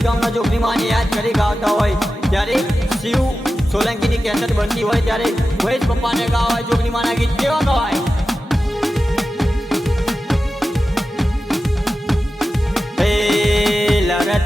ગામના જોગનીમાં યાદ કરી ગાતા હોય ત્યારે શિવ સોલંકીની કેસેટ બનતી હોય ત્યારે મહેશ પપ્પાને ગાવા હોય જોગનીમાના ગીત કેવા ગવાય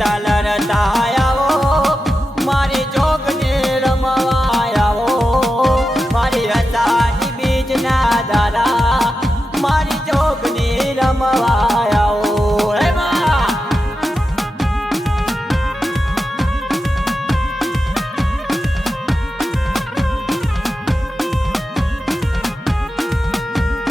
ta-la-da-da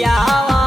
不要。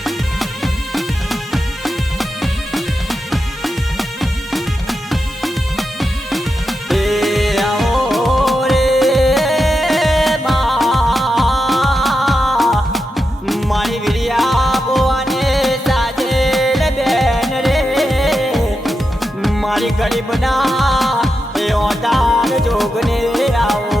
ગરીબના એ ઓદાર જોગને આવો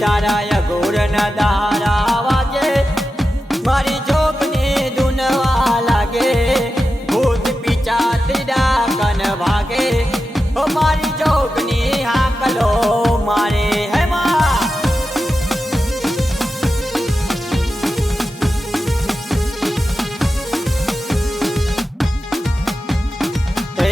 તારા ગોરના દારા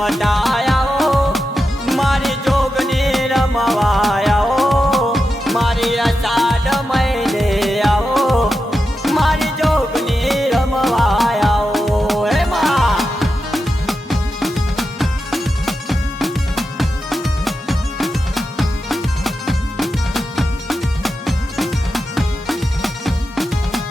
mother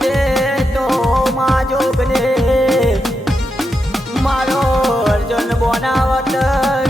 ખૂટે તો મા જોગને મારો અર્જુન બનાવટ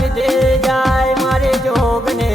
વિધે જાય મારે જોગને.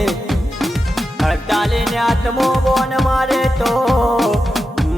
હડતાલીને આત્મો બોન મારે તો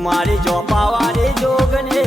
મારી ચોપાવાળી જોગને.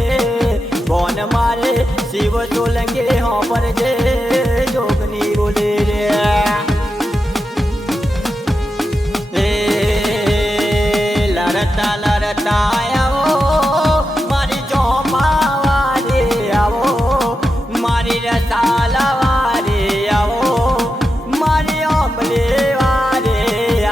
બોન મારે શિવ સોલંકી હોપર જે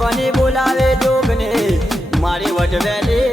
અંબાની બોલાવે જોગને મારી વટવેલી